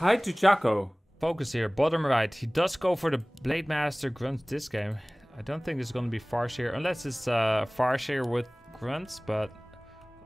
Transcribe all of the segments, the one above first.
hi to Chaco. Focus here, bottom right. He does go for the Blade Master Grunt this game. I don't think it's going to be Farseer, unless it's uh, Farseer with Grunts, but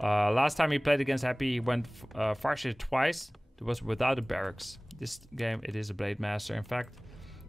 uh, last time he played against Happy, he went uh, Farseer twice. It was without a barracks. This game, it is a Blade Master. In fact,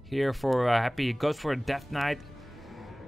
here for uh, Happy, he goes for a Death Knight,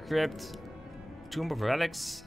Crypt, Tomb of Relics,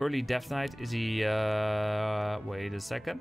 early Death Knight. Is he, uh, wait a second.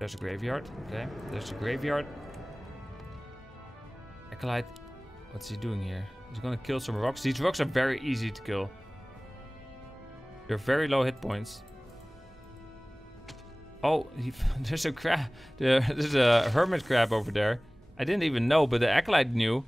There's a graveyard. Okay, there's a graveyard. Acolyte. What's he doing here? He's gonna kill some rocks. These rocks are very easy to kill. They're very low hit points. Oh, he, there's a crab. There's a hermit crab over there. I didn't even know, but the acolyte knew.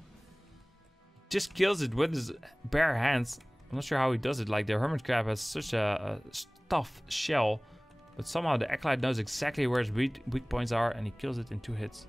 Just kills it with his bare hands. I'm not sure how he does it. Like the hermit crab has such a, a tough shell but somehow the Acolyte knows exactly where his weak, weak points are and he kills it in two hits.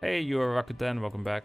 Hey, you're Rakuten, welcome back.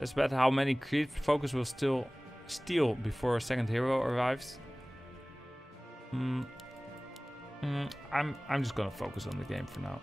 Let's bet how many creeps Focus will still steal before a second hero arrives. Hmm. Mm, I'm I'm just gonna focus on the game for now.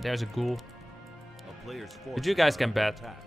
There's a ghoul. But you guys can bet. Attack.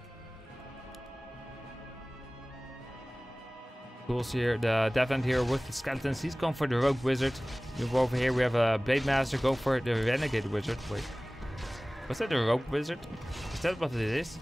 Ghouls here, the Devant here with the skeletons. He's going for the Rogue Wizard. Move over here, we have a Blade Master go for the Renegade Wizard. Wait. Was that the Rogue Wizard? Is that what it is?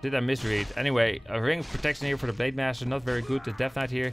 Did I misread? Anyway, a ring of protection here for the Blade Master. Not very good. The Death Knight here.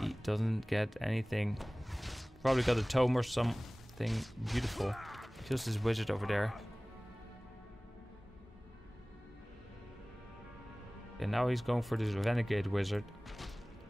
He doesn't get anything. Probably got a tome or something beautiful. Kills this wizard over there. And now he's going for this Renegade Wizard.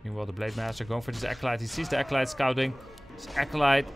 Meanwhile, the Blade Master going for this Acolyte. He sees the Acolyte scouting. This Acolyte,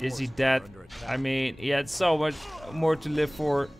is he dead? I mean, he had so much more to live for.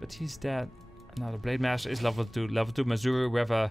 But he's dead. Now the Blade Master is level 2. Level 2 Mazuru. We have a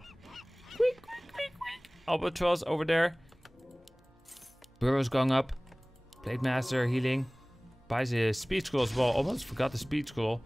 quick, quick, quick, quick. Albatross over there. Burrow's going up. Blade Master healing. Buys a speed scroll as well. Almost forgot the speed scroll.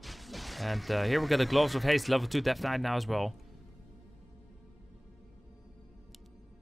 And uh, here we got the Gloves of Haste. Level 2 Death Knight now as well.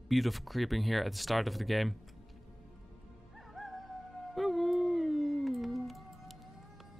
Beautiful creeping here at the start of the game.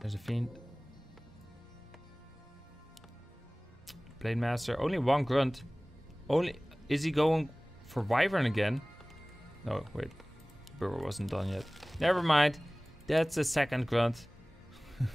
There's a fiend. Blade Master. Only one grunt. Only is he going for Wyvern again? No, wait. Burrow wasn't done yet. Never mind. That's the second grunt.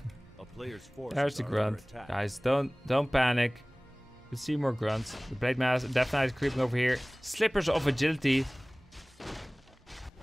There's the grunt. Guys, don't don't panic. We see more grunts. The Blade Master, Death Knight is creeping over here. Slippers of Agility.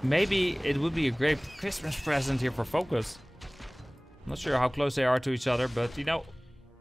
Maybe it would be a great Christmas present here for Focus. I'm not sure how close they are to each other, but you know,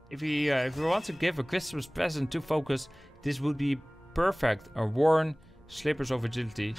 if he uh, if he wants to give a Christmas present to Focus, this would be perfect. A worn Slippers of Agility.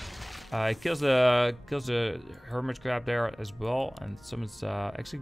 Uh, it kills the kills the Hermit Crab there as well, and summons uh, actually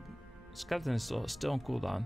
Skeleton is still, still on cooldown.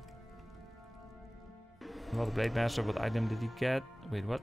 Well, the Blade Master, what item did he get? Wait, what?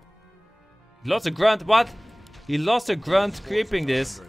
He lost a grunt, what? He lost a grunt creeping this.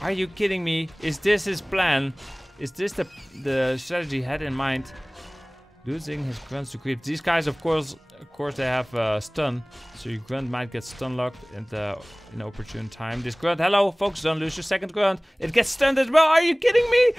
Are you kidding me? Is this his plan? Is this the, the strategy he had in mind? Losing his grunts to creep. These guys, of course, of course, they have uh, stun. So your grunt might get stun locked at the an opportune time. This grunt, hello, folks, don't lose your second grunt. It gets stunned as well. Are you kidding me?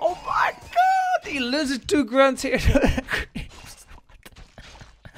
Oh my god! He loses two grunts here.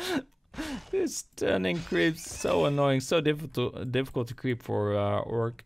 this stunning creep so annoying, so difficult difficult to creep for uh, Orc.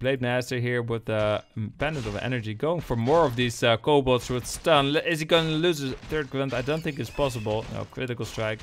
Blade Master here with a uh, Pendant of Energy, going for more of these uh, kobolds with stun. Is he going to lose his third grunt? I don't think it's possible. No, critical strike.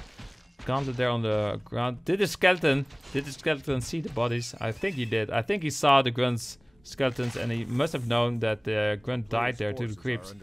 Gauntlet there on the ground. Did the skeleton, did the skeleton see the bodies? I think he did. I think he saw the grunts skeletons and he must have known that the grunt died there to the creeps.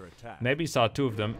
Maybe he saw two of them.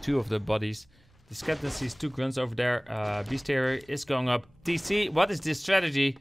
Two of the bodies. Sees two grunts over there. Uh, Bestiary is going up. TC, what is this strategy?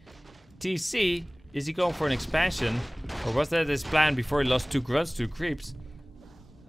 TC, is he going for an expansion? Or was that his plan before he lost two grunts to creeps?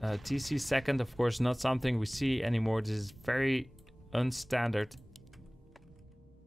Uh, TC second, of course, not something we see anymore. This is very unstandard.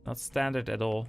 Not standard at all.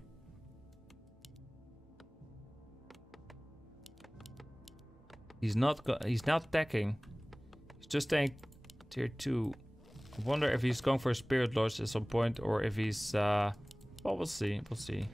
He's not he's not attacking. He's just staying tier 2 I wonder if he's going for a Spirit Lodge at some point or if he's... Uh, well, we'll see. We'll see.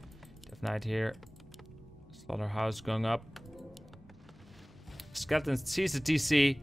Death Knight here. Slaughterhouse going up. Skeleton sees the TC.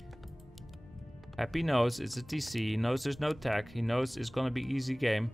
Happy knows it's a TC. He knows there's no tech. He knows it's gonna be easy game.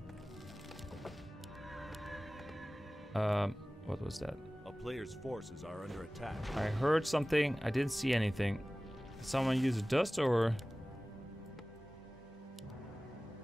Um, what was that? A player's forces are under attack. I heard something. I didn't see anything. Did someone use a dust or?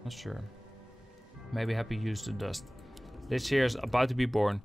Not sure. Maybe Happy used the dust. This here is about to be born.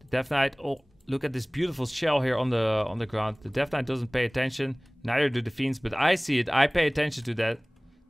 The Death Knight. Oh, look at this beautiful shell here on the on the ground. The Death Knight doesn't pay attention. Neither do the fiends, but I see it. I pay attention to that.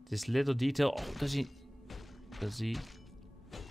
This little detail. Oh, does he? Does he?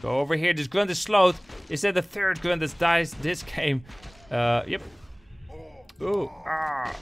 Go over here. This grunt is slowed. Is that the third grunt that dies this game? Uh, yep. Ooh. Ah.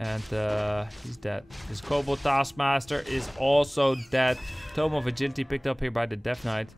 And uh, he's dead. His Kobold Taskmaster is also dead. Tome of Agility picked up here by the Death Knight.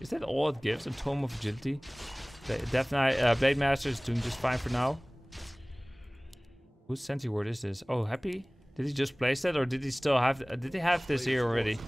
Is that all it gives? A Tome of Agility? The Death Knight, uh, Blade Master is doing just fine for now. Whose Sentry Ward is this? Oh, Happy? Did he just place that or did he still have... Uh, did he have this here already?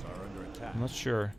I'm not sure.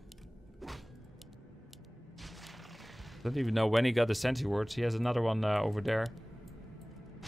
Don't even know when he got the Sentry Wards. He has another one uh, over there.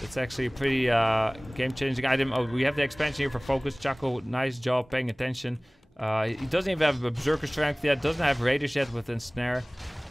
It's actually a pretty uh, game-changing item. Oh, we have the expansion here for focus. Chaco, nice job paying attention. Uh, he doesn't even have Berserker Strength yet. Doesn't have Raiders yet with Ensnare.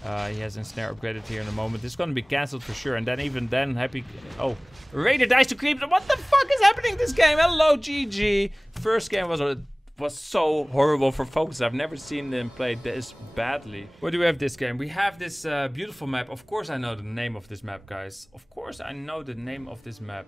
Uh, he has Ensnare upgraded here in a moment. Is going to be cancelled for sure. And then even then, happy... Oh, Raider dies to creep. What the fuck is happening this game? Hello, GG. First game was a was so horrible for Focus. I've never seen them play this badly. What do we have this game? We have this uh, beautiful map. Of course I know the name of this map, guys. Of course I know the name of this map.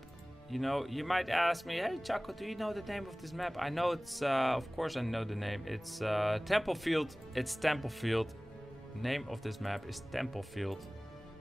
You know, you might ask me, hey Chaco, do you know the name of this map? I know it's, uh, of course I know the name. It's uh, Templefield. It's Templefield. The name of this map is Templefield.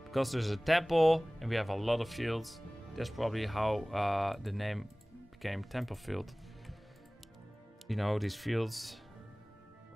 Because there's a temple and we have a lot of fields. That's probably how uh, the name became Templefield you know, these fields.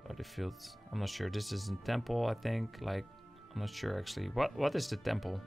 What are the fields? I'm not sure. This is a temple, I think. Like, I'm not sure actually. What What is the temple?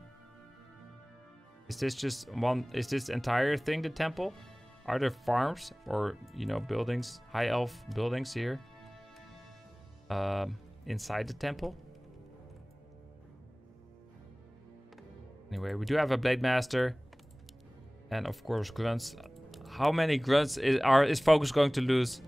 Is this just one? Is this entire thing the temple? Are there farms or, you know, buildings, high elf buildings here? Um, inside the temple? Anyway, we do have a Blade Master. And of course, grunts. How many grunts is, are is Focus going to lose?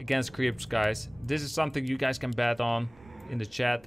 Against creeps, guys. This is something you guys can bet on in the chat.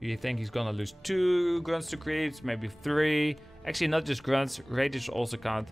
Do you think he's gonna lose two grunts to creeps? Maybe three? Actually, not just grunts. Raiders also count.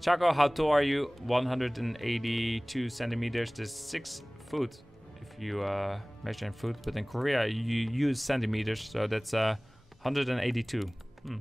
Chaco, how tall are you? 182 centimeters. There's six foot if you uh, measure in foot. But in Korea, you use centimeters. So that's uh, 182. Hmm.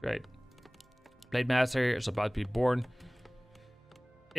Great. Blade Master is about to be born.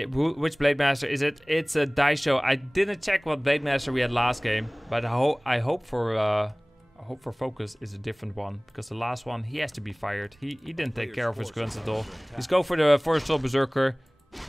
It, which Blade Master is it? It's a Daisho. I didn't check what Blade Master we had last game, but I, ho I hope for uh, I hope for Focus is a different one because the last one he has to be fired. He he didn't take care of his grunts at all. He's going for the Forest Troll Berserker,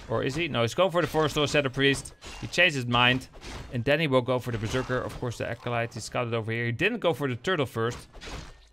or is he? No, he's going for the Forest Troll Setter Priest. He changed his mind, and then he will go for the Berserker. Of course, the Acolyte. He scouted over here. He didn't go for the Turtle first.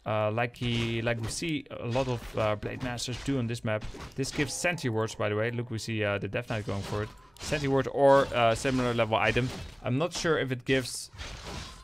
Uh, like he, like we see a lot of uh, Blade Masters do on this map. This gives Sentry Wards, by the way. Look, we see uh, the Death Knight going for it. Sentry Ward or uh, similar level item. I'm not sure if it gives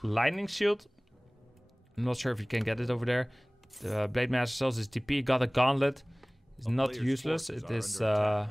Lightning Shield. I'm not sure if you can get it over there. The Blade Master sells his TP. Got a Gauntlet. It's not useless. It is uh,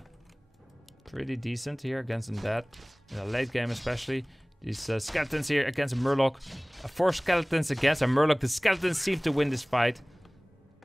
pretty decent here against Undead. In the late game especially. These uh, skeletons here against a Murloc. Uh, four skeletons against a Murloc. The skeletons seem to win this fight.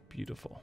Beautiful.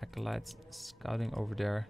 Acolytes scouting over there.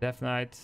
Death Knight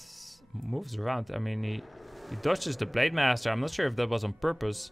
moves around. I mean, he, he dodges the Blade Master. I'm not sure if that was on purpose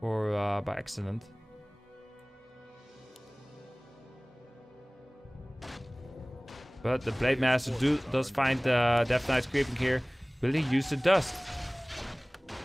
or uh, by accident. But the Blade Master do, does find the Death Knight creeping here. Will he use the dust?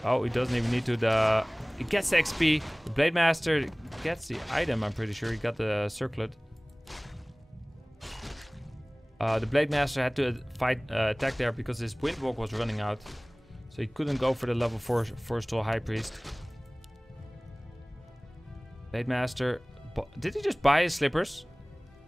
Oh, he doesn't even need to. The He gets the XP. The Blade Master gets the item, I'm pretty sure. He got the circlet. Uh, the Blade Master had to fight uh, attack there because his Windwalk was running out. So he couldn't go for the level 4 Forest Troll High Priest. Blade Master... Did he just buy his slippers?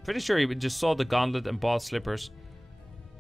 Pretty sure he just saw the gauntlet and bought slippers.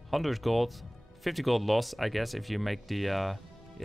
100 gold. 50 gold loss, I guess, if you make the... Uh,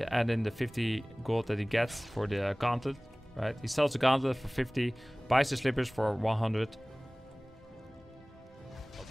add in the 50 gold that he gets for the uh, gauntlet, right? He sells the gauntlet for 50, buys the slippers for 100.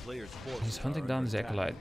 Player's He's hunting down his acolyte.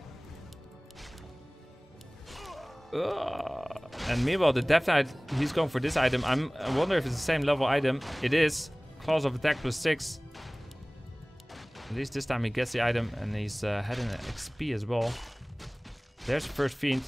Ugh. And meanwhile, the Death Knight, he's going for this item. I'm, I wonder if it's the same level item. It is. Claws of attack plus 6. At least this time he gets the item and he's uh, an XP as well. There's the first Fiend.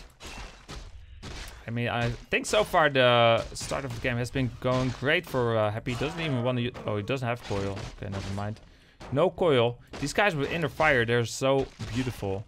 I mean, I think so far the start of the game has been going great for uh, Happy. He doesn't even want to... Oh, he doesn't have coil. Okay, never mind. No coil. These guys with inner fire, they're so beautiful.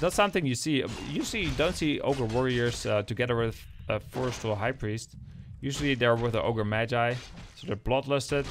That's something you see. Usually you don't see Ogre Warriors uh, together with a Forest Troll High Priest. Usually they're with the Ogre Magi. So they're bloodlusted.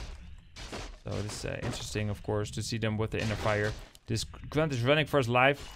So it's uh, interesting, of course, to see them with the inner fire. This Grunt is running for his life.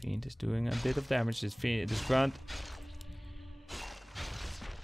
Fiend is doing a bit of damage. This, Fiend, this Grunt.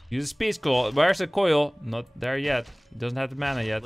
Use Speed Scroll. Where's the coil? Not there yet. He doesn't have the mana yet.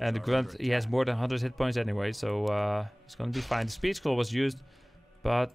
And the grunt, he has more than 100 hit points anyway, so uh, he's gonna be fine. The speed scroll was used, but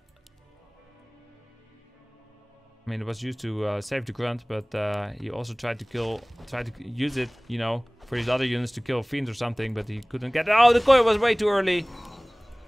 I mean, it was used to uh, save the grunt, but uh, he also tried to kill, tried to use it, you know, for his other units to kill fiends or something, but he couldn't get. Oh, the coil was way too early.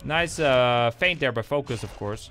Nice uh, feint there by focus, of course.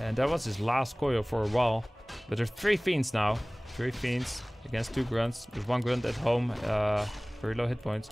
And that was his last coil for a while. But there's three fiends now. Three fiends against two grunts. There's one grunt at home. Uh, very low hit points.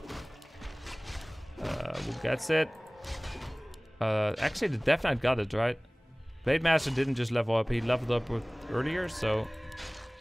Uh, who gets it? Uh, actually, the Death Knight got it, right? Blade Master didn't just level up. He leveled up with earlier, so...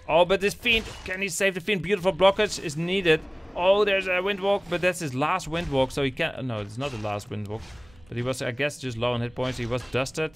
Oh, but this Fiend... Can he save the Fiend? Beautiful blockage is needed. Oh, there's a Windwalk, but that's his last Windwalk, so he can't... No, it's not the last Windwalk. But he was, I guess, just low on hit points. He was dusted.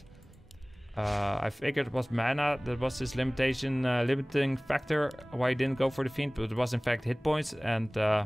Uh, I figured it was mana that was his limitation, uh, limiting factor why he didn't go for the fiend, but it was in fact hit points, and uh,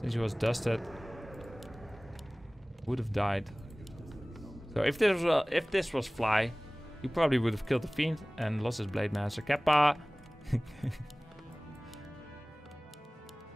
since he was dusted, would have died. So if this was uh, if this was fly, he probably would have killed the fiend and lost his blade master Kappa.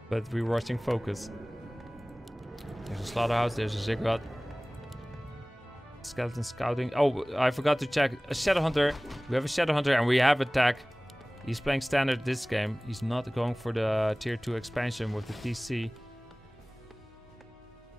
but we're watching focus. There's a slaughterhouse. There's a ziggurat. Skeleton scouting. Oh, I forgot to check. A Shadow Hunter. We have a Shadow Hunter and we have attack. He's playing standard this game. He's not going for the tier 2 expansion with the TC.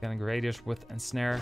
Getting raiders with ensnare.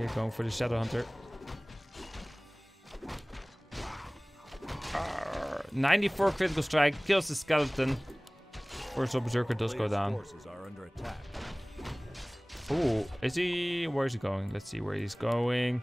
Here going for the Shadow Hunter. 94 critical strike. Kills the skeleton. First Berserker does go down. forces are under attack. Oh, is he? Where is he going? Let's see where he's going.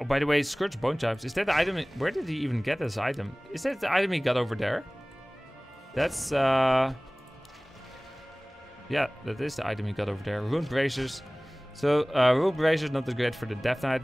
Oh, by the way, Scourge Bone Chimes. Is that the item? Where did he even get this item? Is that the item he got over there? That's, uh... Yeah, that is the item he got over there. Rune Bracers. So, uh, Bracers not that great for the Death Knight.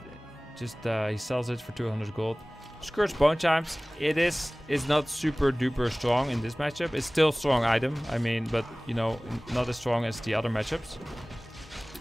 Just, uh, he sells it for 200 gold. Scourge Bone Chimes. It is, is not super duper strong in this matchup. It's still strong item. I mean, but, you know, not as strong as the other matchups.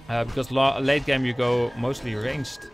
Uh, because late game you go mostly ranged.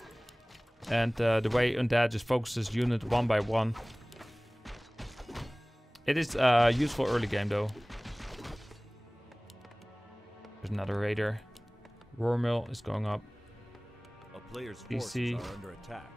And uh, the way Undead just focuses unit one by one. It is uh, useful early game though. There's another raider. War Mill is going up. A player's DC. forces are under attack.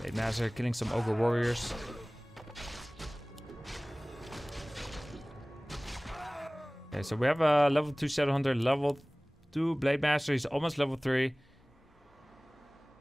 Blade Master killing some Ogre Warriors. Okay, so we have a level 2 Shadowhunter, level 2 Blade Master, he's almost level 3.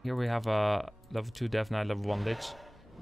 Here we have a level 2 Death Knight, level 1 Lich.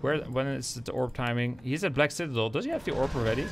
Where, when is the orb timing? He's at Black Citadel. Does he have the orb already?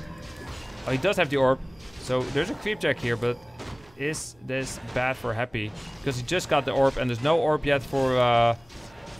Oh, he does have the orb. So there's a creep jack here, but is this bad for Happy? Because he just got the orb and there's no orb yet for uh,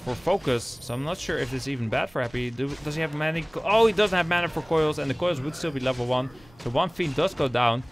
for focus. So I'm not sure if this is even bad for Happy. Do, does he have many? Oh, he doesn't have mana for coils and the coils would still be level 1. So one fiend does go down.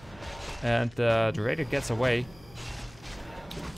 And uh, the raider gets away.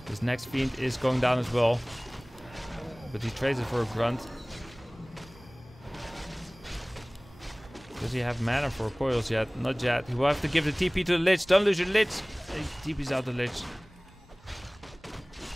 This next fiend is going down as well. But he trades it for a grunt. Does he have mana for coils yet? Not yet. He will have to give the TP to the Lich. Don't lose your Lich. He TP's out the Lich.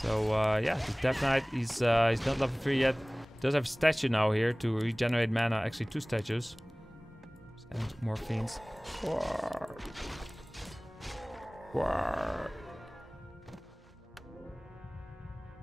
So uh, yeah, the Death Knight, he's, uh, he's not level 3 yet. Does have a statue now here to regenerate mana. Actually two statues. And more fiends. Roar. Roar.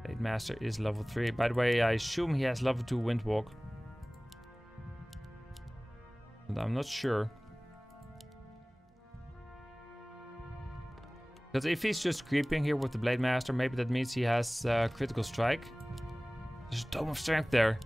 Blade Master is level 3. By the way, I assume he has level 2 Windwalk. But I'm not sure. Because if he's just creeping here with the Blade Master, maybe that means he has uh, critical strike. There's a Tome of Strength there.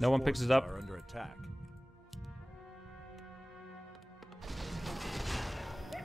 No one picks it up. Under attack.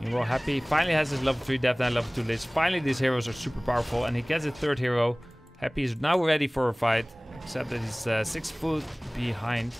Meanwhile, Happy finally has his level 3 Death Knight, level 2 Lich. Finally, these heroes are super powerful, and he gets a third hero. Happy is now ready for a fight, except that he's uh, 6 foot behind.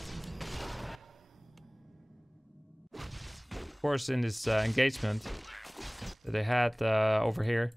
Course, in this uh, engagement that they had uh, over here,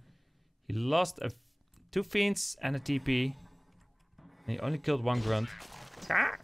he lost a, two Fiends and a TP. And he only killed one Grunt. Ah!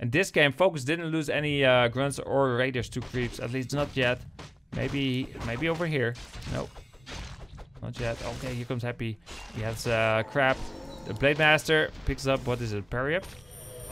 In this game, Focus didn't lose any uh, Grunts or Raiders to creeps, at least not yet. Maybe, maybe over here. Nope. Not yet. Okay, here comes Happy. He has uh, crap. The Blade Master picks up, what is it, parry up?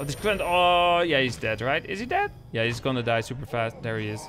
Oh, this grunt, oh, yeah, he's dead, right? Is he dead? Yeah, he's gonna die super fast. There he is.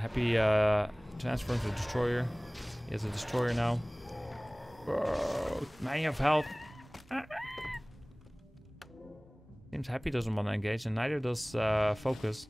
Happy uh, transforms to Destroyer. He has a Destroyer now. Whoa, many of health. Seems Happy doesn't want to engage, and neither does uh, Focus.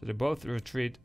So they both retreat.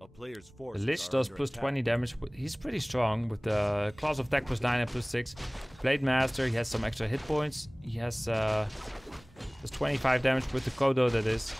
A player's The Lich does plus attack. 20 damage. He's pretty strong with the claws of attack plus 9 and plus 6. Blade Master, he has some extra hit points. He has uh, does 25 damage with the Kodo, that is.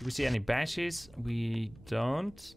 Do we see any Banshees? We don't.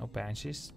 No Banshees.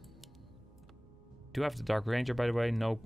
Do have the Dark Ranger, by the way. No,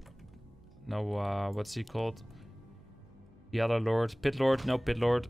no, uh, what's he called? The other Lord. Pit Lord. No Pit Lord.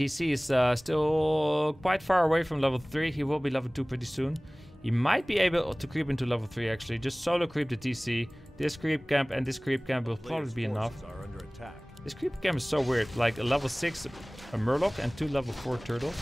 TC is uh, still quite far away from level 3. He will be level 2 pretty soon. He might be able to creep into level 3 actually. Just solo creep the TC. This creep camp and this creep camp will probably be enough. Are under attack. This creep camp is so weird. Like a level 6 a Murloc and two level 4 turtles.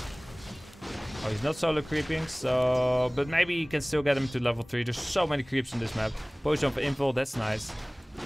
Oh, he's not solo creeping, so... But maybe he can still get him to level 3. There's so many creeps on this map. Potion for invul, that's nice.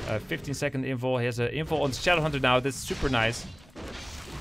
Uh, 15 second invul. He has an invul on Shadowhunter now. That's super nice.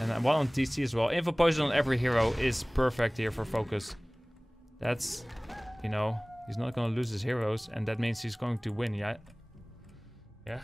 And one on TC as well. Info potion on every hero is perfect here for focus. That's, you know, he's not going to lose his heroes. And that means he's going to win, yeah? Yeah?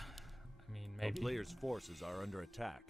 A player's forces are under attack.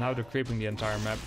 Now they're creeping the entire map.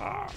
Ah.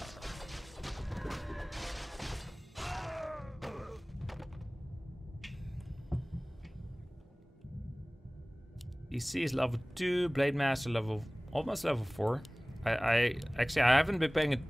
TC is level 2, Blade Master level almost level 4. I, I actually I haven't been paying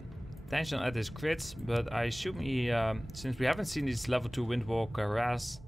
attention at his crits, but I assume he um, since we haven't seen his level 2 Windwalk harass,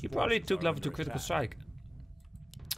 he probably took level 2 critical attack. strike.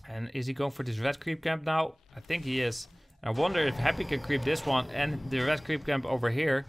And is he going for this red creep camp now? I think he is. I wonder if Happy can creep this one and the red creep camp over here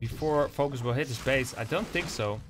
before Focus will hit his base. I don't think so.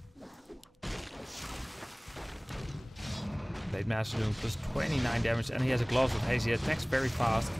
Blade Master doing plus 29 damage and he has a Gloves of Haste. He attacks very fast.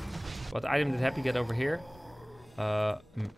What item did Happy get over here? Uh, mm.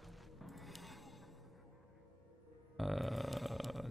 uh,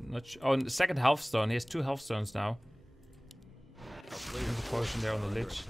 not su- oh, the second health stone. He has two health stones now. There's a potion there on the lich.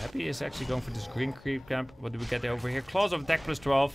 Happy is actually going for this green creep camp. What do we get over here? Claws of attack plus 12.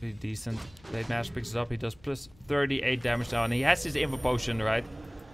Pretty decent. Blade Master picks it up. He does plus 38 damage now. And he has his info potion, right?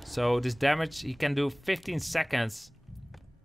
So this damage, he can do 15 seconds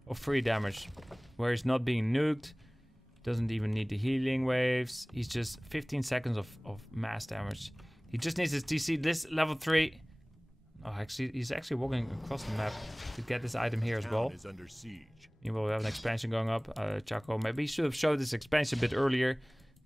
of free damage. Where he's not being nuked. Doesn't even need the healing waves. He's just 15 seconds of, of mass damage. He just needs his TC. This level 3. Oh, actually, he's actually walking across the map to get this item here as well. is under siege. Meanwhile, we have an expansion going up. Uh, Chaco, maybe he should have showed this expansion a bit earlier.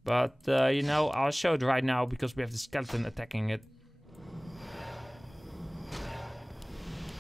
But, uh, you know, I'll show it right now because we have the skeleton attacking it.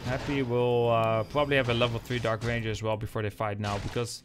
Happy will uh, probably have a level 3 Dark Ranger as well before they fight now. Because,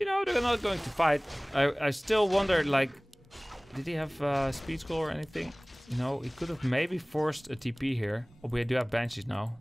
you know, they're not going to fight. I, I still wonder, like, did he have uh, speed scroll or anything? You know, he could have maybe forced a TP here. Oh, we do have Banshees now.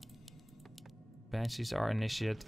Banshees are initiate.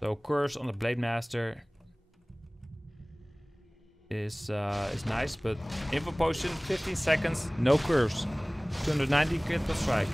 So curse on the Blade Master is uh, is nice, but info potion 15 seconds, no curse. 290 critical strike.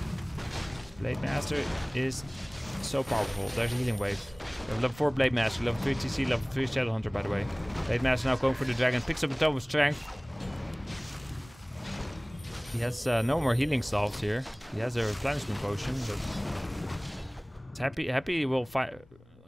Blade Master is so powerful. There's a healing wave. We have level 4 Blade Master, level 3 TC, level 3 Shadowhunter by the way. Blade Master now going for the dragon, picks up a tome of strength. He has uh, no more healing salves here. He has a replenishment potion, but it's happy. Happy will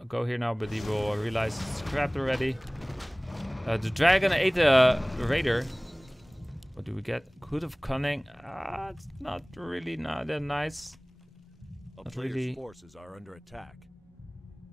go here now, but he will realize it's trapped already. Uh, the dragon ate a raider. What do we get? Hood of Cunning. Ah, it's not really not that nice. Not really. forces are under attack.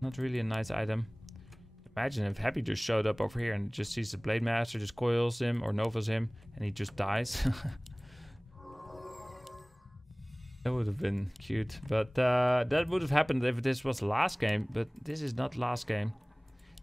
Not really a nice item. Imagine if Happy just showed up over here and just sees the Blade Master, just coils him or novas him, and he just dies. that would have been cute. But uh, that would have happened if this was last game. But this is not last game.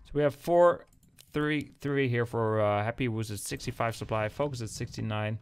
So we have four, three, three here for uh, Happy, who's at 65 supply. Focus at 69.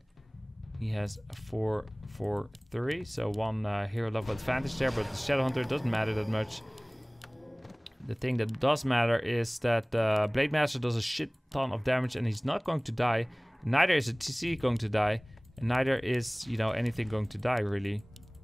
He has a four, four, three. So one uh, hero level advantage there. But the Shadowhunter doesn't matter that much. The thing that does matter is that uh, Blade Master does a shit ton of damage and he's not going to die. Neither is a TC going to die. And neither is, you know, anything going to die, really.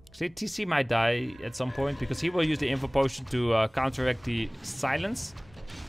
Actually, TC might die at some point because he will use the Info Potion to uh, counteract the Silence.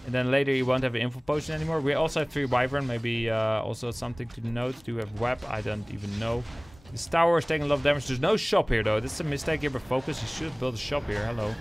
And then later he won't have an Info Potion anymore. We also have 3 Wyvern, maybe uh, also something to note. Do we have Web? I don't even know. This tower is taking a lot of damage. There's no shop here, though. This is a mistake here, but focus. You should build a shop here. Hello.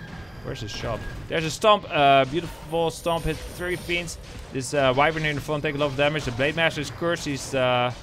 Where's the shop? There's a stomp. Uh, beautiful stomp. Hit three fiends. This uh, wyvern here in the front take a lot of damage. The blade master is cursed. He's. Uh,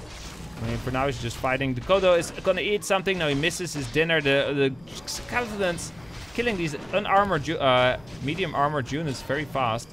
I mean, for now he's just fighting. The Kodo is gonna eat something. No, he misses his dinner. The the skeletons killing these unarmored, uh, medium armored units very fast.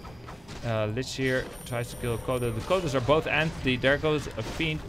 Uh, Lich here tries to kill Kodo. The Kodos are both anti. There goes a fiend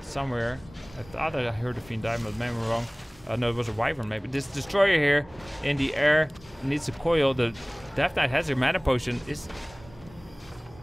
somewhere. I thought I heard a fiend die, but maybe I'm wrong. Uh, no, it was a wyvern maybe. This destroyer here in the air needs a coil. The Death Knight has a mana potion. Is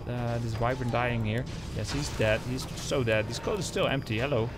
uh, this wyvern dying here? Yes, he's dead. He's so dead. This Kodo is still empty. Hello.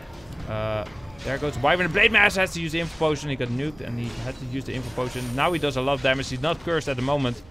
Uh, there goes wyvern. Blade Master has to use the info potion. He got nuked and he had to use the info potion. Now he does a lot of damage. He's not cursed at the moment.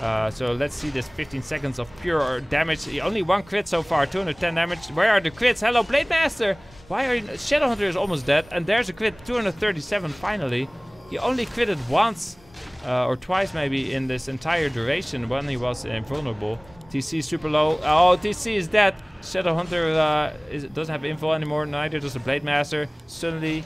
Uh, so let's see this 15 seconds of pure damage. Only one crit so far, 210 damage. Where are the crits? Hello, Blade Master! Why are you... Shadowhunter is almost dead. And there's a crit, 237 finally. He only critted once uh, or twice maybe in this entire duration when he was invulnerable. TC super low. Oh, TC is dead. Shadowhunter uh, is, doesn't have info anymore. Neither does the Blade Master. Suddenly,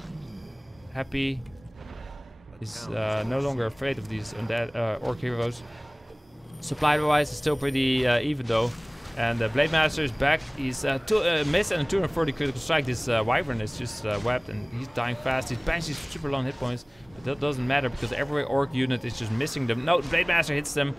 happy is uh, no longer afraid of these undead uh, orc heroes. Supply-wise, it's still pretty uh, even though. And the Blade Master is back. He's uh, two, uh, missed and a 240 critical strike. This uh, Wyvern is just uh, webbed and he's dying fast. His Banshee's super long hit points. But that doesn't matter because every orc unit is just missing them. No, Blade Master hits them.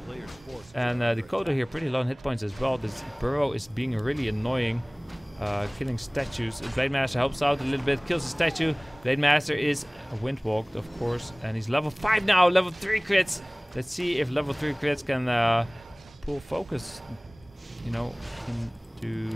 And uh, the Kodo here, pretty on hit points as well. This Burrow is being really annoying. Uh, killing statues. Blade Master helps out a little bit, kills the statue. Blade Master is windwalked, of course. And he's level 5 now, level 3 crits. Let's see if level 3 crits can uh, pull focus, you know, into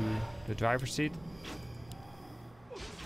the driver's seat.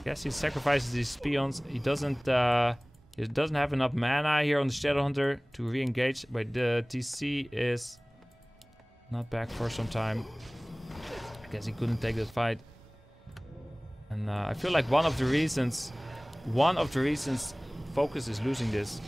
Guess he sacrifices these peons. He doesn't uh, he doesn't have enough mana here on the Shadowhunter to re-engage. But the TC is not back for some time. I guess he couldn't take that fight. And uh, I feel like one of the reasons, one of the reasons Focus is losing this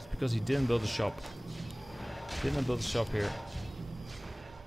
is because he didn't build a shop. Didn't build a shop here.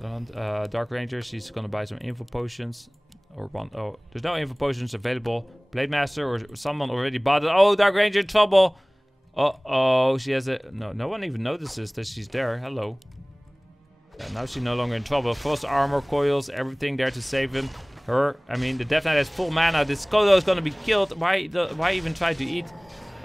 Uh, Dark Rangers, he's gonna buy some info potions. Or one, oh, there's no info potions available. Blade Master or someone already bought it. Oh, Dark Ranger in trouble. Uh oh, she has a, no, no one even notices that she's there. Hello. Yeah, now she's no longer in trouble. Frost armor, coils, everything there to save him. Her, I mean, the Death Knight has full mana. This Kodo is gonna be killed. Why, why even try to eat?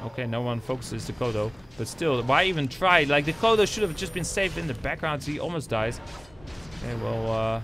Okay, no one focuses the Kodo. But still, why even try? Like, the Kodo should have just been saved in the background. He almost dies. Okay, well, uh,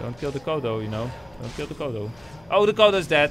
don't kill the Kodo, you know. Don't kill the Kodo. Oh, the Kodo's dead.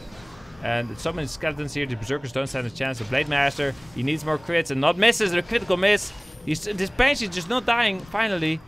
And so many skeletons here. The Berserkers don't stand a chance. The Blade Master, he needs more crits and not misses. A critical miss. He's, this Banshee's just not dying, finally.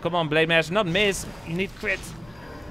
Come on, Blade Master, not miss. You need crits.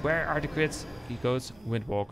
Where are the crits? He goes Windwalk.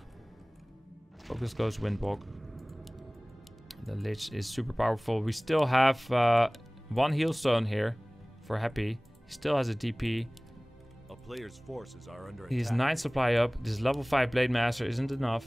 Focus goes Windwalk. The Lich is super powerful. We still have uh, one heal stone here for Happy. He still has a DP. Player's forces are under He has attack. 9 supply up. This level 5 Blade Master isn't enough.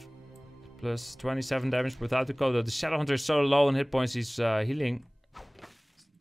Plus 27 damage without the Kodo. The Shadow Hunter is so low on hit points, he's uh, healing.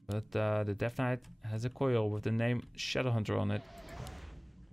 But uh, the Death Knight has a coil with the name Shadow Hunter on it.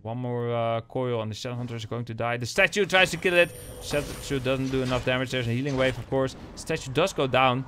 One more uh, coil and the Shadow Hunter is going to die. The statue tries to kill it. Statue doesn't do enough damage. There's a healing wave, of course. Statue does go down.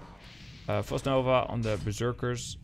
Uh, Frost Nova on the Berserkers.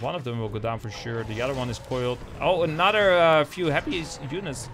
One of them will go down for sure. The other one is coiled. Oh, another uh, few happy units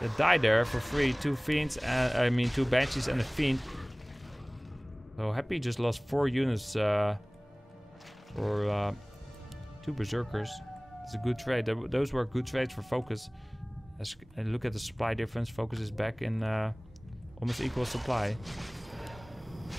that die there for free. Two Fiends, and, I mean two Banshees and a Fiend. So Happy just lost four units uh, for uh, two Berserkers. It's a good trade. Th those were good trades for Focus. As, and look at the supply difference. Focus is back in uh, almost equal supply.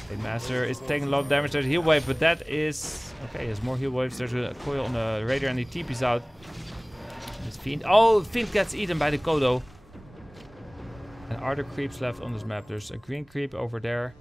Blade Master is taking a lot of damage. There's a heal wave, but that is... Okay, there's more heal waves. There's a coil on the Raider and he TP's out. This Fiend... Oh, Fiend gets eaten by the Kodo. And are there creeps left on this map? There's a green creep over there.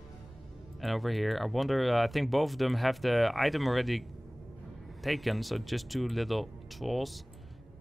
And over here. I wonder... Uh, I think both of them have the item already taken. So just two little trolls.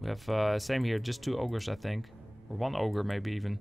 We have... Uh, same here. Just two ogres, I think. Or one ogre, maybe even.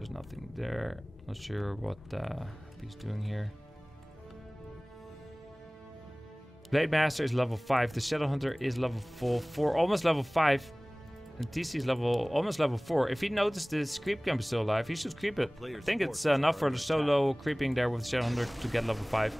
There's nothing there. Not sure what uh, he's doing here. Blade Master is level 5. The Shadow Hunter is level 4, 4 almost level 5. And TC is level almost level 4. If he noticed this creep camp is still alive, he should creep it. I think it's uh, enough for the solo creeping there with Shadow Hunter to get level 5.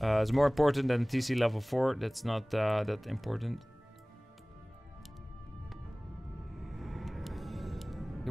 Uh, it's more important than TC level 4. That's not uh, that important.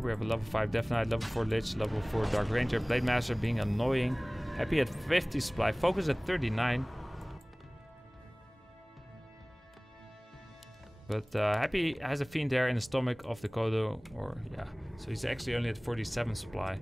We have a level 5 Death Knight, level 4 Lich, level 4 Dark Ranger, Blade Master being annoying. Happy at 50 supply, Focus at 39. But uh, Happy has a Fiend there in the stomach of the Kodo, or yeah. So he's actually only at 47 supply.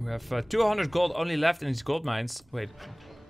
We have uh, 200 gold only left in these gold mines. Wait,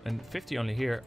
and 50 only here.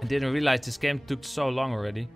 I didn't realize this game took so long already.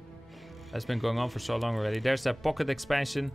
That's been going on for so long already. There's that pocket expansion.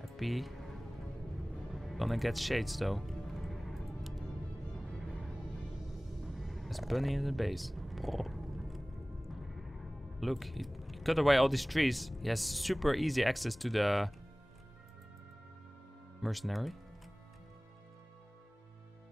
Happy. Gonna get shades though. There's bunny in the base. Look, he cut away all these trees. He has super easy access to the mercenary.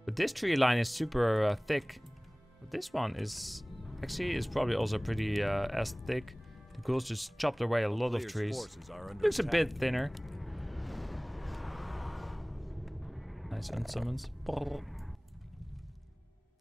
But this tree line is super uh, thick. But this one is actually is probably also pretty uh, as thick. The ghouls just chopped away a lot of trees. Looks a bit thinner. Nice unsummons.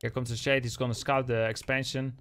Here comes the shade. He's gonna scout the expansion.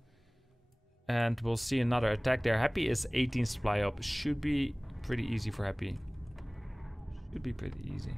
And we'll see another attack there. Happy is 18 supply up. Should be pretty easy for Happy. Should be pretty easy.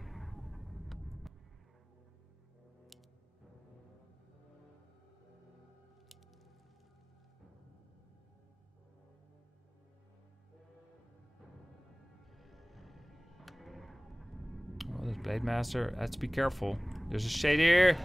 Blade Master. Has to be careful. There's a shade here.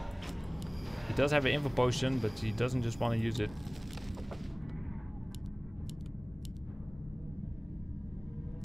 He does have an info potion, but he doesn't just want to use it.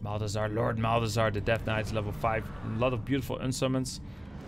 Maldazar, Lord Maldazar, the Death Knight, level 5. A lot of beautiful unsummons.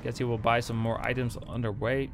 Guess he will buy some more items on their way.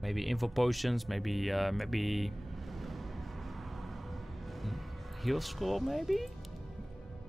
Maybe info potions, maybe, uh, maybe... Heal scroll, maybe?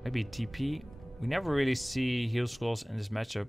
Maybe TP. We never really see heal scrolls in this matchup.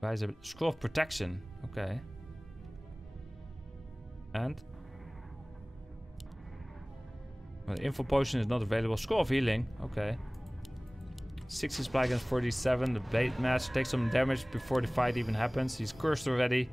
Buys a scroll of protection. Okay. And? Well, the info potion is not available. Scroll of healing. Okay. 60 supply against 47. The blade master takes some damage before the fight even happens. He's cursed already.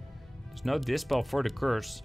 There's no dispel for the curse.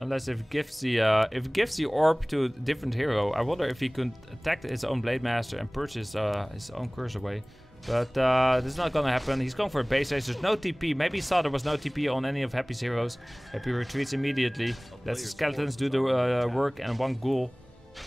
Unless if gives the uh, if gives the orb to a different hero, I wonder if he could attack his own blade master and purchase uh, his own curse away. But uh, this is not gonna happen. He's going for a base race. There's no TP. Maybe he saw there was no TP on any of Happy's heroes. Happy retreats immediately. Lets the skeletons do the uh, work and one ghoul.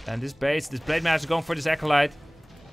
And this base, this blade master is going for this acolyte.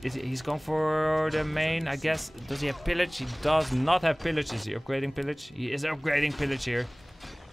Is he, he's going for the main, I guess. Does he have pillage? He does not have pillage. Is he upgrading pillage? He is upgrading pillage here.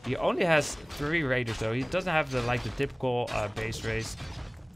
He only has three raiders though. He doesn't have the like the typical uh, base race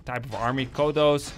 type of army. Kodos,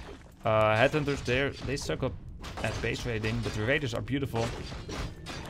uh, headhunters, they they suck up at base raiding, but the raiders are beautiful.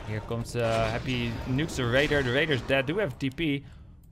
Here comes uh, Happy nukes the raider. The raider's dead. Do have TP?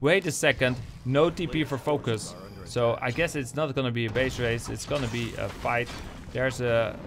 Wait a second. No TP for focus. So I guess it's not gonna be a base race. It's gonna be a fight. There's a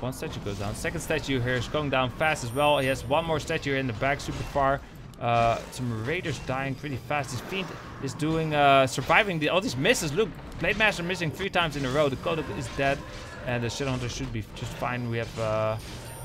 one statue goes down. Second statue here is going down fast as well. He has one more statue in the back, super far. Uh, some raiders dying pretty fast. This fiend is doing uh, surviving the all these misses. Look, Blade Master missing three times in a row. The Kodo is dead, and the Shadowhunter should be just fine. We have uh,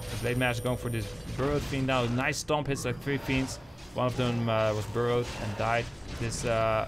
the Blade Master going for this burrowed fiend now. Nice stomp hits like three fiends. One of them uh, was burrowed and died. This uh,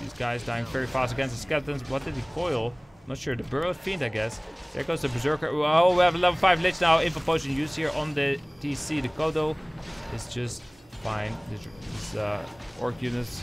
these guys dying very fast against the skeletons. What did he coil? Not sure. The burrowed fiend, I guess. There goes the berserker. Oh, we have a level five lich now. Info potion used here on the TC. The Kodo is just fine. This, this uh, orc units.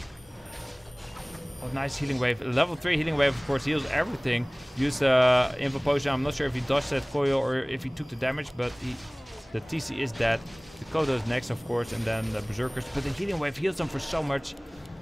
Oh, nice healing wave. Level 3 healing wave, of course, heals everything. Use uh, info potion. I'm not sure if he dodged that coil or if he took the damage, but he, the TC is dead. The Kodo is next, of course, and then the berserkers. But the healing wave heals them for so much.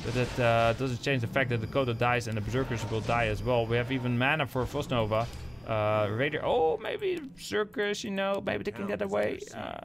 But that uh, doesn't change the fact that the Kodo dies and the berserkers will die as well. We have even mana for Frostnova. Uh, Raider. Oh, maybe berserkers, you know, maybe they can get away. Uh,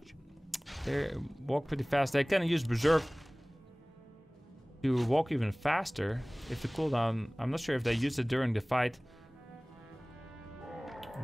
they walk pretty fast. They can use Berserk to walk even faster if the cooldown... I'm not sure if they use it during the fight.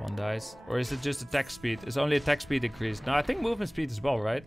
One dies. Or is it just attack speed? It's only attack speed increased. No, I think movement speed as well, right?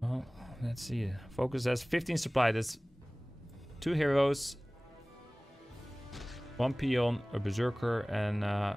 Well, let's see. Focus has 15 supply. That's two heroes, one peon, a berserker, and uh,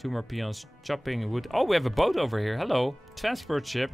Two more peons chopping wood. Oh, we have a boat over here. Hello. Transport ship.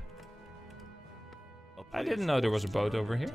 I didn't know there was a boat over here.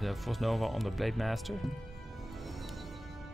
The Frostnova on the Blade Master.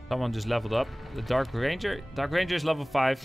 Someone just leveled up. The Dark Ranger. Dark Ranger is level 5.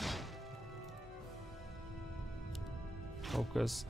Focus.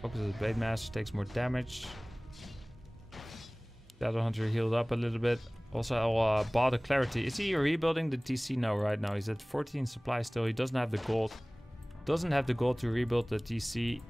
Focus of the Blade Master takes more damage. Shadow Hunter healed up a little bit. Also, I'll uh, a clarity. Is he rebuilding the TC? No, right now. He's at 14 supply still. He doesn't have the gold. Doesn't have the gold to rebuild the TC. He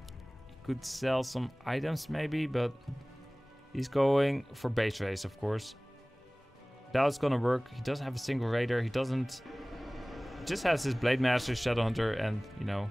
could sell some items maybe, but he's going for base race, of course. That's gonna work. He doesn't have a single raider. He doesn't... Just has his Blade Master, Shadow Hunter, and, you know,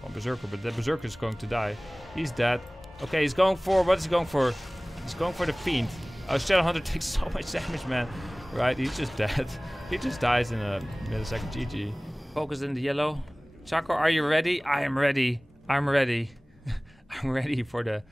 one Berserker. But the Berserker is going to die. He's dead. Okay, he's going for... What is he going for? He's going for the Fiend. Oh, Shadowhunter takes so much damage, man. Right, he's just dead. he just dies in a millisecond. GG. Focus in the yellow. Chaco, are you ready? I am ready. I'm ready. I'm ready for the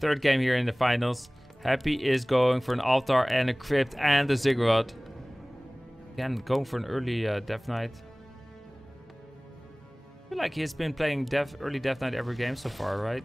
third game here in the finals. Happy is going for an altar and a crypt and a ziggurat. Again, going for an early uh, Death Knight. I feel like he's been playing Death, early Death Knight every game so far, right?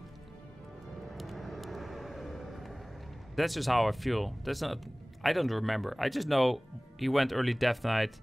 That's just how I feel. That's not. I don't remember. I just know he went early Death Knight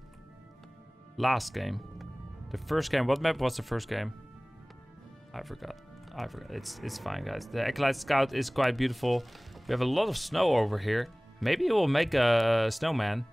last game. The first game. What map was the first game? I forgot. I forgot. It's it's fine, guys. The Acolyte Scout is quite beautiful. We have a lot of snow over here. Maybe we'll make a snowman.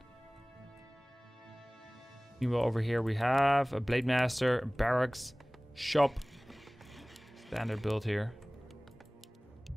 Meanwhile, over here we have a Blade Master, barracks, shop. Standard build here.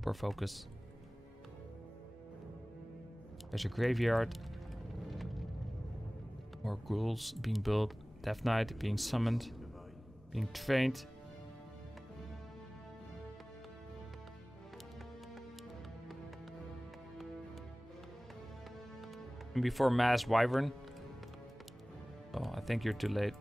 Poor focus. There's a graveyard. More ghouls being built. Death Knight being summoned. Being trained. And before Mass Wyvern. Oh, I think you're too late.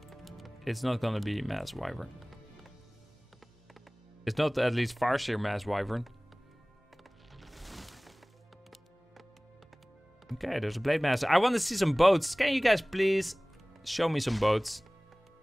It's not gonna be Mass Wyvern. It's not at least Farseer Mass Wyvern. Okay, there's a Blade Master. I want to see some boats. Can you guys please show me some boats?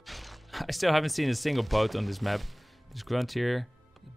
I still haven't seen a single boat on this map. This grunt here.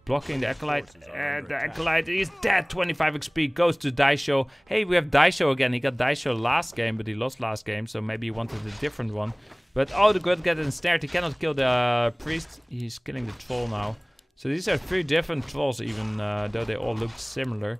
Blocking the Acolyte. Uh, the Acolyte is dead. 25 XP. Goes to Daisho. Hey, we have Daisho again. He got Daisho last game, but he lost last game. So maybe he wanted a different one. But oh, the Grunt got ensnared. He cannot kill the uh, Priest. He's killing the Troll now. So these are three different Trolls even, uh, though they all look similar.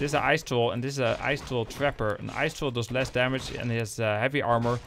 This is an Ice Troll and this is an Ice Troll Trapper. An Ice Troll does less damage and has uh, heavy armor.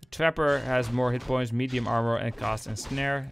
The Trapper has more hit points, medium armor and cast ensnare.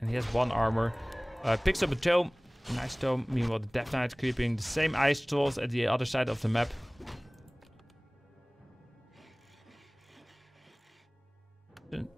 And he has one armor. Uh, picks up a tome. An ice tome. Meanwhile, the Death Knight creeping. The same Ice Trolls at the other side of the map.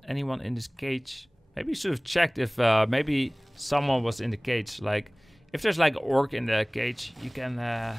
Anyone in this cage? Maybe you should have checked if uh, maybe someone was in the cage. Like, If there's like an orc in the cage, you can uh,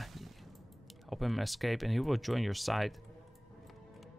help him escape and he will join your side.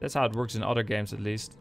That's how it works in other games at least.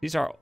These are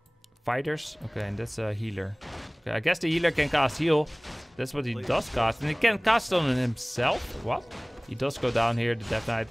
fighters. Okay, and that's a healer. Okay, I guess the healer can cast heal. That's what he does cast. And he can cast on himself. What? He does go down here, the Death Knight.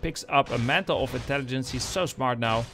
Picks up a Mantle of Intelligence. He's so smart now.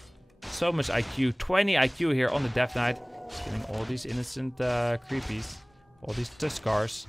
So much IQ. 20 IQ here on the Death Knight. He's killing all these innocent uh, creepies. All these Tuskarrs.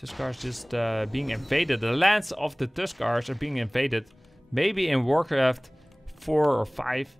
Tuskarrs just uh, being invaded. The lands of the Tuskarrs are being invaded. Maybe in Warcraft 4 or 5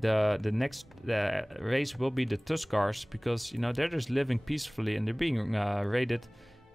the the next uh, race will be the Tuskarrs because you know they're just living peacefully and they're being uh, raided.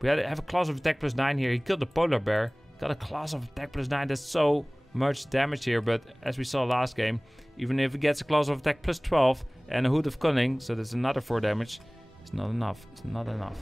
We had, have a claws of attack plus nine here. He killed the polar bear. Got a claws of attack plus nine. That's so much damage here. But as we saw last game, even if he gets a claws of attack plus 12 and a hood of cunning, so that's another four damage, it's not enough. It's not enough.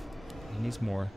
He needs more.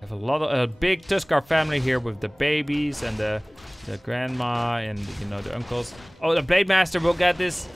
have a lot of a big Tuskarr family here with the babies and the the grandma and you know the uncles. Oh, the blade master will get this.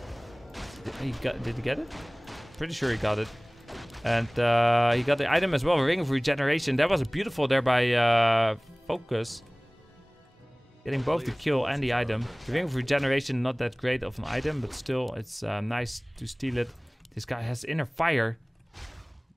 Did he got? Did he get it? Pretty sure he got it. And uh, he got the item as well, Ring of Regeneration. That was beautiful there by uh, Focus. Getting both the kill and the item. The Ring of Regeneration, not that great of an item, but still, it's uh, nice to steal it. This guy has inner fire.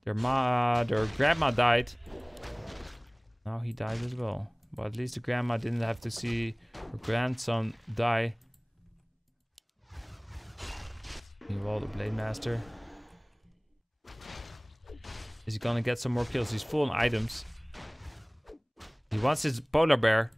Their ma, their grandma died. Now he died as well. But at least the grandma didn't have to see her grandson die. Meanwhile, the Blade Master. Is he gonna get some more kills? He's full on items. He wants his polar bear.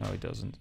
No, he doesn't.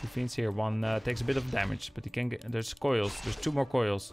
Two fiends here. One uh, takes a bit of damage, but he can get... There's coils. There's two more coils.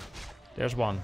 There's one.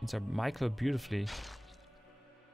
Fiends are micro beautifully.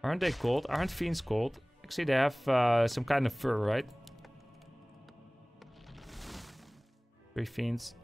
Aren't they cold? Aren't fiends cold? Actually, they have uh, some kind of fur, right? Three fiends.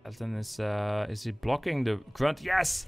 Skeleton is, uh, is he blocking the grunt? Yes!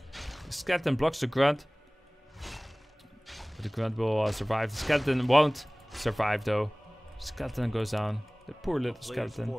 Skeleton blocks the grunt. But the grunt will uh, survive. The skeleton won't survive though. Skeleton goes down. The poor little skeleton.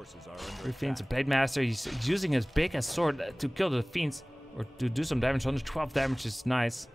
Three fiends. A blade master. He's using his big ass sword to kill the fiends. Or to do some damage. 112 damage is nice.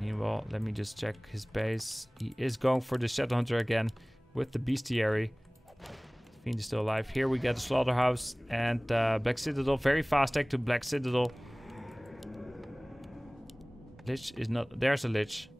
Meanwhile, let me just check his base. He is going for the Shadowhunter again with the Bestiary. Fiend is still alive. Here we get the Slaughterhouse and uh, Black Citadel. Very fast tech to Black Citadel. Lich is not... There's a Lich.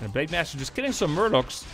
And the Blade Master just killing some Murlocs.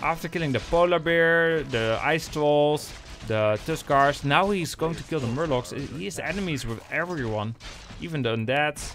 After killing the Polar Bear, the Ice Trolls, the Tuskarrs. Now he's going to kill the Murlocs. He has enemies with everyone. Even the Undeads.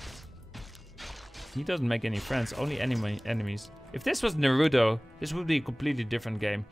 He doesn't make any friends. Only enemy enemies. If this was Naruto, this would be a completely different game.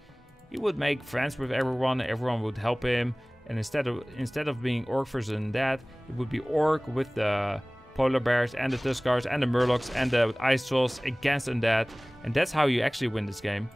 He would make friends with everyone, everyone would help him. And instead of instead of being Orc versus Undead, it would be Orc with the Polar Bears and the Tuskarrs and the Murlocs and the Ice Trolls against Undead. And that's how you actually win this game.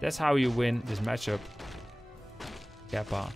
That's how you win this matchup. Kappa.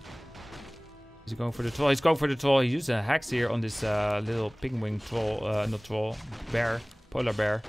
He's going for the troll. He's going for the troll. He used a hex here on this uh, little penguin troll, uh, not troll, bear, polar bear.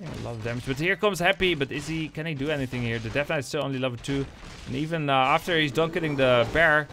Yeah, a lot of damage. But here comes Happy. But is he? Can he do anything here? The Death Knight is still only level 2. And even uh, after he's done killing the bear,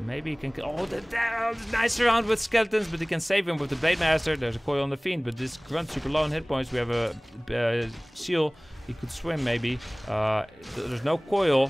maybe he can. Oh, the, the, nice round with skeletons. But he can save him with the Blade Master. There's a coil on the Fiend. But this grunt super low on hit points. We have a uh. He could swim maybe. Uh, there's no coil.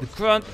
The grunt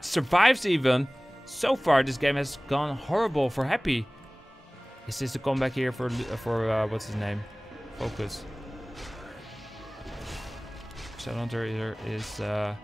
survives even. So far, this game has gone horrible for Happy. Is this the comeback here for, for uh, what's his name? Focus. Shadowhunter is uh,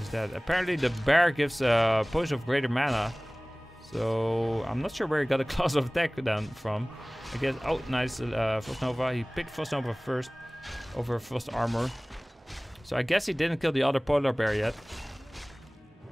is that apparently the bear gives a potion of greater mana. So I'm not sure where he got a claws of attack then from. I guess oh nice uh, Frost Nova. He picked Frost Nova first over Frost Armor. So I guess he didn't kill the other polar bear yet.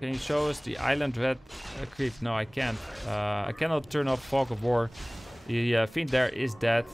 Can you show us the island red uh, creep? No, I can't. Uh, I cannot turn off Fog of War. The uh, fiend there is dead.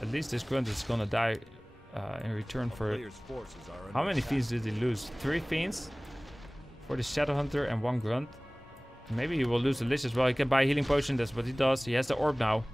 At least this grunt is gonna die uh, in return for. How many fiends did he lose? Three fiends for the Shadow Hunter and one grunt. Maybe he will lose the Lich as well. He can buy a healing potion. That's what he does. He has the orb now.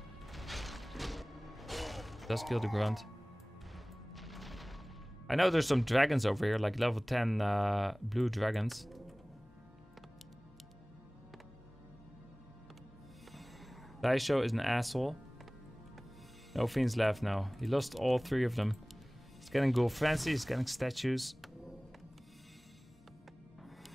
Does kill the grunt. I know there's some dragons over here, like level 10 uh, blue dragons. Daisho is an asshole. No fiends left now. He lost all three of them. He's getting gold fancy, he's getting statues.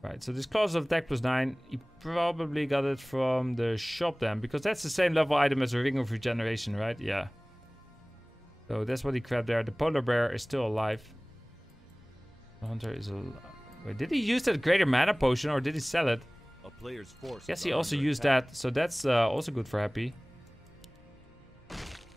Right, so this claws of attack plus 9, he probably got it from the shop then, because that's the same level item as a Ring of Regeneration, right? Yeah. So that's what he grabbed there. The polar bear is still alive. The hunter is alive. Wait, did he use that greater mana potion or did he sell it? A player's force. Yes, he also used that, so that's uh, also good for Happy.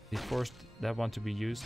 He forced that one to be used.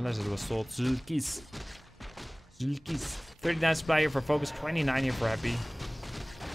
Unless it was sold. Zulkis. Zulkis. 39 supply here for focus, 29 here for Happy.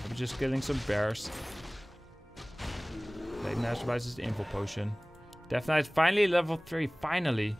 I'm just killing some bears. Blade Master buys the info potion. Death Knight finally level 3, finally.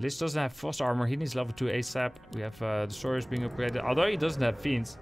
Lich doesn't have frost armor, he needs level 2 ASAP. We have uh, the Saurus being upgraded, although he doesn't have fiends.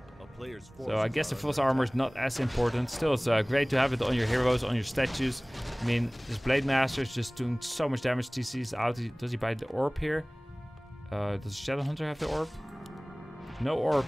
So I guess the forces frost are under armor is not as important. Still, it's uh, great to have it on your heroes, on your statues. I mean, this Blade Master is just doing so much damage. TC is out. Does he buy the orb here? Uh, does Shadow Hunter have the orb? No orb.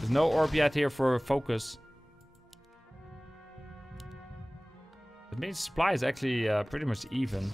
There's no orb yet here for focus. The main supply is actually uh, pretty much even.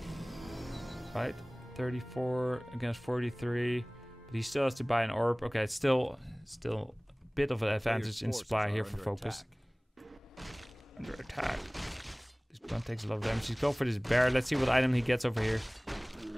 Right? 34 against 43. But he still has to buy an orb. Okay, it's still still bit of an advantage in supply here for focus. attack. Under attack. This one takes a lot of damage. He's going for this bear. Let's see what item he gets over here.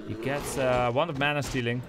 He gets uh, wand of mana stealing.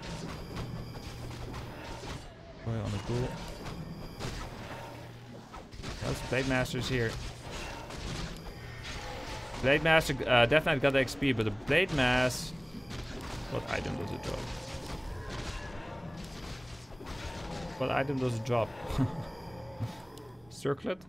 Boy on the ghoul. Those Blade Masters here. Blade Master, uh, Death Knight got the XP, but the Blade Mass. What item does it drop? What item does it drop? Circlet?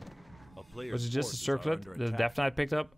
Was it just a circlet that. Death Knight picked up?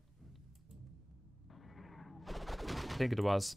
I think it was.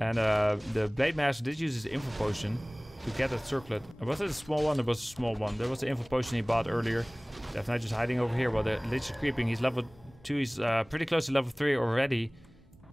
And uh, the Blade Master did use his info potion to get that circlet. Was it a small one? There was a small one. There was the info potion he bought earlier. Death Knight just hiding over here while the Lich is creeping. He's level 2. He's uh, pretty close to level 3 already.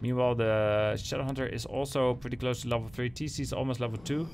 Meanwhile, the Shadow Hunter is also pretty close to level 3. TC is almost level 2.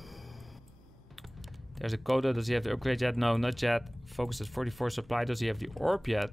There's a Kodo. Does he have the upgrade yet? No, not yet. Focus at 44 supply. Does he have the orb yet?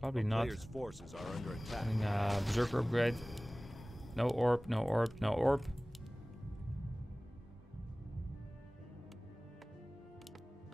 Probably not. forces are under attack. A uh, Berserker upgrade. No orb, no orb, no orb.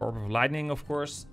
Orb of Lightning, of course.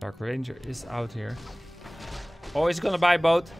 Dark Ranger is out here. Oh, he's gonna buy a boat.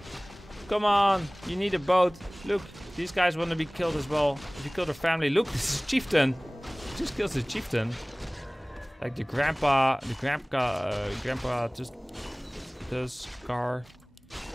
Come on, you need a boat. Look, these guys want to be killed as well. If you kill their family, look, this is Chieftain. Just kills the Chieftain. Like the grandpa, the grandpa, uh, grandpa just does car.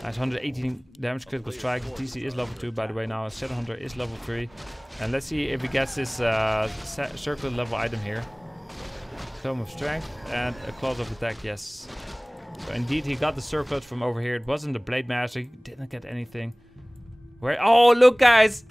Nice 118 damage critical strike. TC is level 2 by the way now. Shadow Hunter is level 3. And let's see if he gets this uh, circle level item here. Tome of Strength and a Claws of Attack, yes. So indeed he got the circlet from over here. It wasn't the Blade Master. He didn't get anything. Where? Oh, look guys!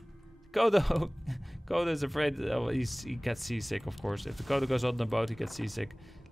Kodo. Kodo is afraid. Oh, he's, he gets seasick, of course. If the Kodo goes on the boat, he gets seasick.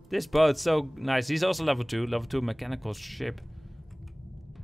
This boat's so nice. He's also level 2. Level 2 mechanical ship.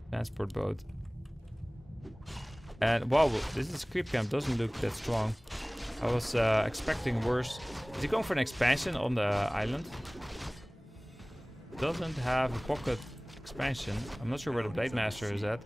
Transport boat. And wow, this is creep camp. Doesn't look that strong. I was uh, expecting worse. Is he going for an expansion on the island? Doesn't have a pocket expansion. I'm not sure where the Blade Master is at.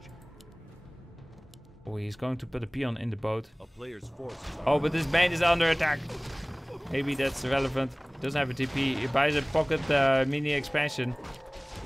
Oh, he's going to put a peon in the boat. A player's forces are Oh, but this main is under attack. Maybe that's relevant. Doesn't have a TP. He buys a pocket uh, mini expansion.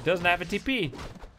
Doesn't have a TP.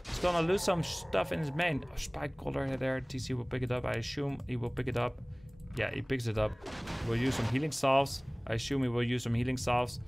He's gonna lose some stuff in his main. Oh, spike collar there. TC will pick it up. I assume he will pick it up. Yeah, he picks it up. We'll use some healing salves. I assume he will use some healing salves.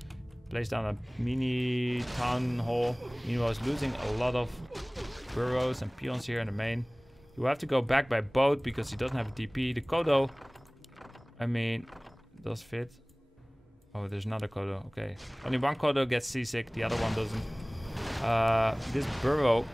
Place down a mini town hall. Meanwhile, he's losing a lot of burrows and peons here in the main. You have to go back by boat because he doesn't have a TP. The Kodo, I mean, does fit. Oh, there's another Kodo. Okay. Only one Kodo gets seasick, the other one doesn't. Uh, this burrow.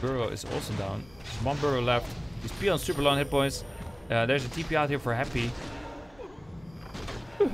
Burrow is also down. There's one burrow left. He's P on super low on hit points. Uh, there's a TP out here for Happy. There's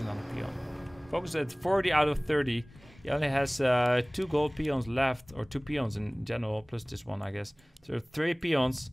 another peon. Focus at 40 out of 30. He only has uh, two gold peons left, or two peons in general, plus this one, I guess. So three peons.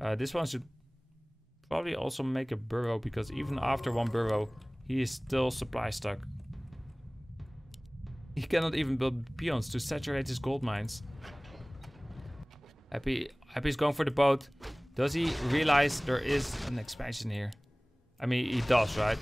Uh, this one should probably also make a burrow, because even after one burrow, he is still supply stuck. He cannot even build peons to saturate his gold mines. Happy, Happy's going for the boat. Does he realize there is an expansion here? I mean, he does, right?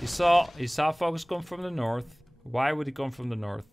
He saw he saw focus come from the north. Why would he come from the north?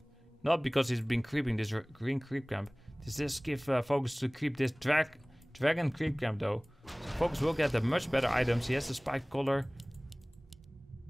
Not because he's been creeping this green creep camp. Does this give uh, focus to creep this drag dragon creep camp though? So focus will get the much better items. He has the spiked collar.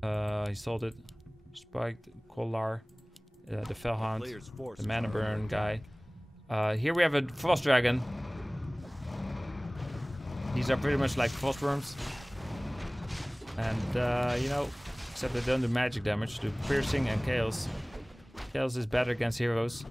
Uh, he sold it. Spiked collar. Uh, the fellhound. The mana burn guy. Uh, here we have a frost dragon. These are pretty much like frost worms. And, uh, you know, except they don't do magic damage, do piercing and chaos. Chaos is better against heroes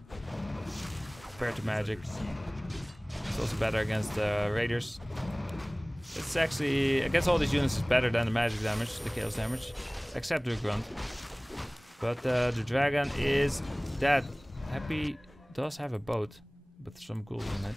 compared to magic. It's also better against uh, raiders. It's actually, against all these units, is better than the magic damage, the chaos damage, except the grunt. But uh, the dragon is dead. Happy does have a boat with some ghouls in it.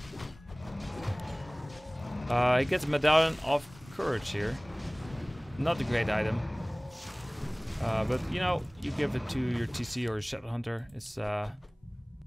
Uh, he gets a medallion of courage here. Not a great item. Uh, but you know, you give it to your TC or a Shadow Hunter. It's uh,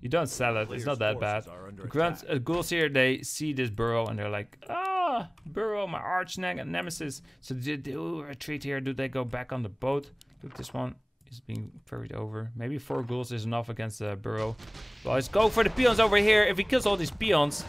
you don't sell it. It's not that bad. The grunt uh, ghouls here, they see this burrow and they're like, ah, burrow, my arch ne nemesis. So do they do retreat here? Do they go back on the boat? Look, this one is being ferried over. Maybe four ghouls is enough against the burrow. Well, let's go for the peons over here. If he kills all these peons,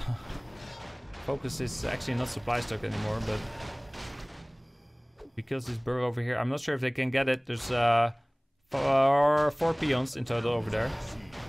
focus is actually not supply stock anymore, but because this burrow over here, I'm not sure if they can get it. There's uh, four, four peons in total over there.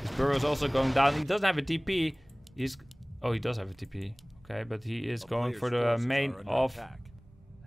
This burrow is also going down. He doesn't have a TP. He's oh, he does have a TP. Okay, but he is going for the main of attack.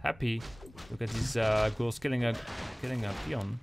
Happy. Look at these uh, ghouls killing a killing a peon.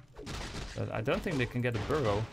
But I don't think they can get a burrow.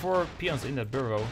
Four peons in that burrow.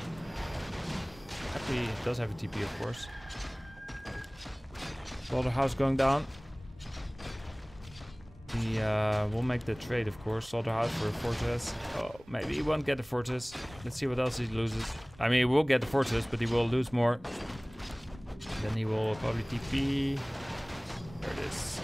Happy does have a TP, of course. Slaughterhouse going down. He uh, will make the trade, of course. Slaughterhouse for a fortress. Oh, maybe he won't get the fortress. Let's see what else he loses. I mean, he will get the fortress, but he will lose more. Then he will probably TP. There it is.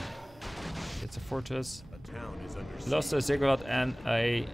It's a fortress. A Lost a ziggurat and a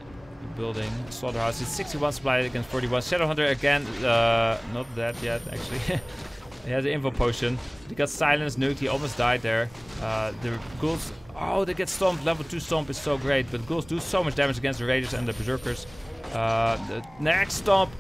building. Slaughterhouse is 61 supply against 41. Shadowhunter again. Uh, not dead yet, actually. he has an info potion. He got silenced, nuked. He almost died there. Uh, the ghouls Oh, they get stomped. Level 2 stomp is so great. But ghouls do so much damage against the raiders and the berserkers. Uh, the next stomp.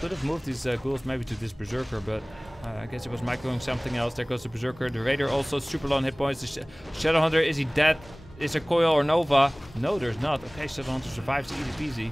Could have moved these uh, ghouls maybe to this berserker, but uh, I guess it was microing something else. There goes the berserker. The raider also super low on hit points. The sh shadow hunter, is he dead? Is there coil or nova? No, there's not. Okay, shadow hunter survives easy peasy.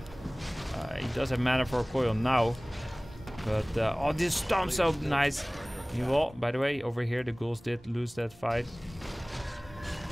Uh, he does have mana for a coil now. But, uh, oh, this stomp so nice. Well, by the way, over here the ghouls did lose that fight.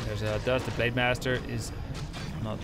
There's a dust. The Blade Master is not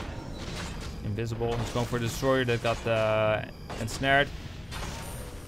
invisible. He's going for the Destroyer that got uh, ensnared.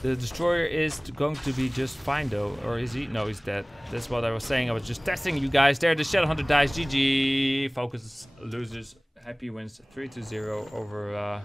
The Destroyer is going to be just fine though. Or is he? No, he's dead. That's what I was saying. I was just testing you guys. There, the Shadow Hunter dies. GG. Focus loses. Happy wins 3 to 0 over, uh,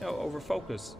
no, over Focus.